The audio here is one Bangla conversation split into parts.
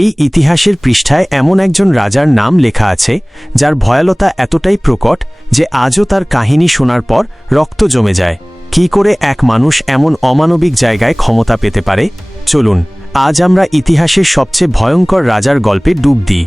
এই ইতিহাসের পৃষ্ঠায় এমন একজন রাজার নাম লেখা আছে, যার ভয়ালতা এতটাই প্রকট যে আজও তার কাহিনী শোনার পর রক্ত জমে যায়। কি করে এক মানুষ এমন অমানবিক জায়গায় ক্ষমতা পেতে পারে? চলুন, আজ আমরা ইতিহাসের সবচেয়ে ভয়ঙ্কর রাজার গল্পে ডুব দিই।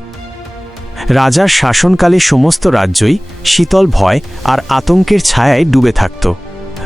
রাজার শাসনকালে সমস্ত রাজ্যই শীতল ভয় আর আতঙ্কের ছায়ায় ডুবে থাকত।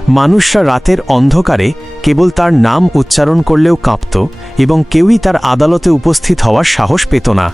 মানুষরা রাতের অন্ধকারে কেবল তার নাম উচ্চারণ করলেও কাঁপত এবং কেউই তার আদালতে উপস্থিত হওয়ার সাহস পেত না।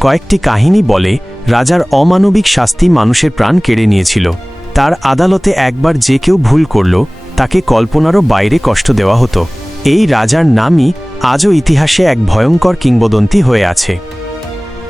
কয়েকটি কাহিনী বলে, রাজার অমানবিক শাস্তি মানুষের প্রাণ কেড়ে নিয়েছিল। তার আদালতে একবার যে কেউ ভুল করল, তাকে কল্পনারও বাইরে কষ্ট দেওয়া হতো। এই রাজার নামই আজও ইতিহাসে এক ভয়ঙ্কর কিংবদন্তি হয়ে আছে।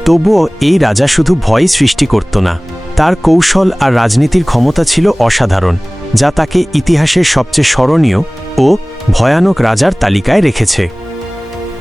তবুও এই রাজা শুধু ভয় সৃষ্টি করত না। তার কৌশল আর রাজনীতির ক্ষমতা ছিল অসাধারণ, যা তাকে ইতিহাসের সবচেয়ে স্মরণীয় ও ভয়ানক রাজার তালিকায় রেখেছে।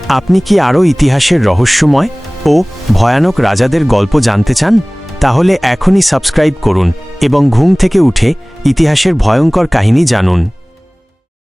আপনি কি আরও ইতিহাসের রহস্যময় ও ভয়ানক রাজাদের গল্প জানতে চান? তাহলে এখনই সাবস্ক্রাইব করুন এবং ঘুম থেকে উঠে ইতিহাসের ভয়ঙ্কর কাহিনী জানুন।